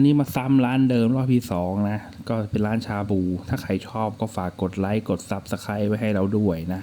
วันนี้มาซ้ำร้านเดิมรอบที่สองนะ ก็เป็นร้านชาบู ถ้าใครชอบก็ฝากกดไลค์ กดซับสไครต์ไว้ให้เราด้วยนะ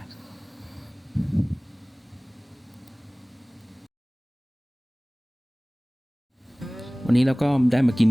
วันนี้เราก็ได้มากิน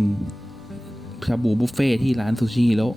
ชาบูบุฟเฟ่ที่ร้านซูชิโร่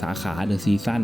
สาขาเดอะซีซั่น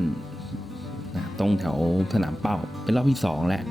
นะตรงแถวสนามเป้า เป็นรอบที่สองแล้ว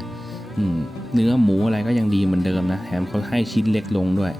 เนื้อหมูอะไรก็ยังดีเหมือนเดิมนะ แถมเขาให้ชิ้นเล็กลงด้วย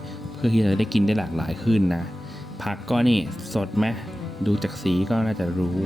พื่อที่จะได้กินได้หลากหลายขึ้นนะ ผักก็นี่สดไหมดูจากสีก็น่าจะรู้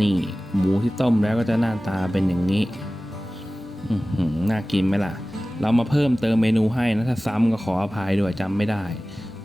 นี่หมูที่ต้มแล้วก็จะหน้าตาเป็นอย่างนี้อือหือน่ากินไหมล่ะ เรามาเพิ่มเติมเมนูให้นะถ้าซ้ำก็ขออภัยด้วยจำไม่ได้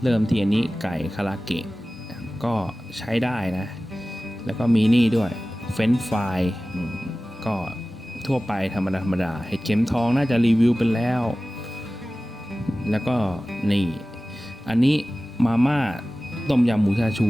เริ่มที่อันนี้ไก่คาราเกะก็ใช้ได้นะ แล้วก็มีนี่ด้วยเฟรนฟรายก็ทั่วไปธรรมดาธรรมดาเห็ดเข็มทองน่าจะรีวิวไปแล้ว แล้วก็นี่ อันนี้มาม่าต้มยำหมูชาชู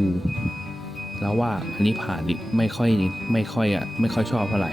แล้วว่าอันนี้ผ่านดิไม่ค่อยไม่ค่อยอะไม่ค่อยชอบเท่าไหร่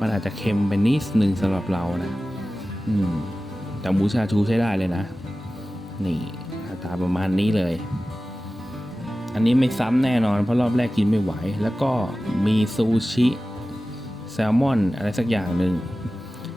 มันอาจจะเค็มไปนิดนึงสำหรับเรานะ อืม แต่หมูชาชูใช้ได้เลยนะ นี่หน้าตาประมาณนี้เลย อันนี้ไม่ซ้ำแน่นอนเพราะรอบแรกกินไม่ไหว แล้วก็มีซูชิแซลมอนอะไรสักอย่างหนึ่ง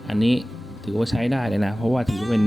อันนี้ถือว่าใช้ได้เลยนะ เพราะว่าถือว่าเป็น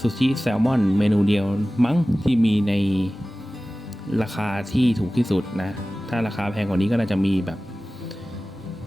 ซูชิแซลมอนเมนูเดียวมั้งที่มีในราคาที่ถูกที่สุดนะ ถ้าราคาแพงกว่านี้ก็น่าจะมีแบบ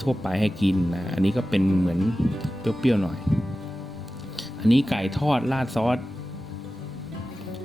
ทั่วไปให้กินนะ อันนี้ก็เป็นเหมือนเปรี้ยวๆหน่อย อันนี้ไก่ทอดราดซอส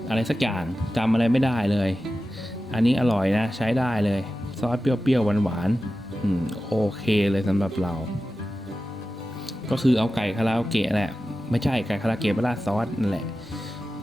อะไรสักอย่างจำอะไรไม่ได้เลย อันนี้อร่อยนะ ใช้ได้เลย ซอสเปรี้ยวๆหวานๆโอเคเลยสำหรับเรา ก็คือเอาไก่คาราโอเกะแหละ ไม่ใช่ไก่คาราเกะมาราดซอสนั่นแหละ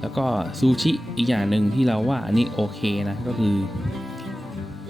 แล้วก็ซูชิอีกอย่างหนึ่งที่เราว่าอันนี้โอเคนะก็คือ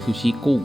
ซูชิกุ้ง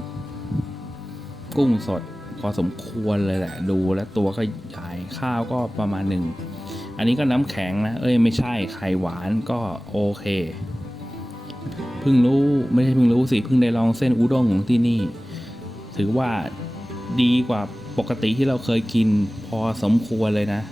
กุ้งสดพอสมควรเลยแหละ ดูแล้วตัวก็ใหญ่ข้าวก็ประมาณหนึ่งอันนี้ก็น้ำแข็งนะ เอ้ยไม่ใช่ไข่หวานก็โอเค เพิ่งรู้ไม่ใช่เพิ่งรู้สิเพิ่งได้ลองเส้นอุด้งของที่นี่ ถือว่าดีกว่าปกติที่เราเคยกินพอสมควรเลยนะ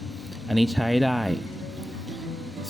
อันนี้ใช้ได้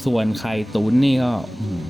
ส่วนไข่ตุ๋นนี่ก็อืม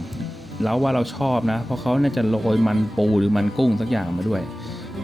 เราว่าเราชอบนะ เพราะเขาน่าจะโรยมันปูหรือมันกุ้งสักอย่างมาด้วย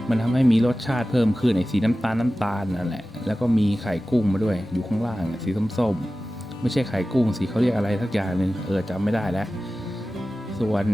มันทำให้มีรสชาติเพิ่มขึ้นไอ้สีน้ำตาลน้ำตาลนั่นแหละ แล้วก็มีไข่กุ้งมาด้วย อยู่ข้างล่างสีส้มๆไม่ใช่ไข่กุ้งสีเขาเรียกอะไรสักอย่างหนึ่งเออจำไม่ได้แล้ว ส่วน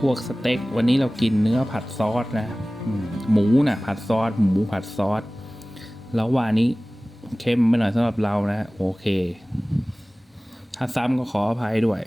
พวกสเต็กวันนี้เรากินเนื้อผัดซอสนะหมูนะ่ะ ผัดซอสหมูผัดซอสแล้วว่านี้ เค็มไปหน่อยสำหรับเรานะโอเค ถ้าซ้ำก็ขออภัยด้วย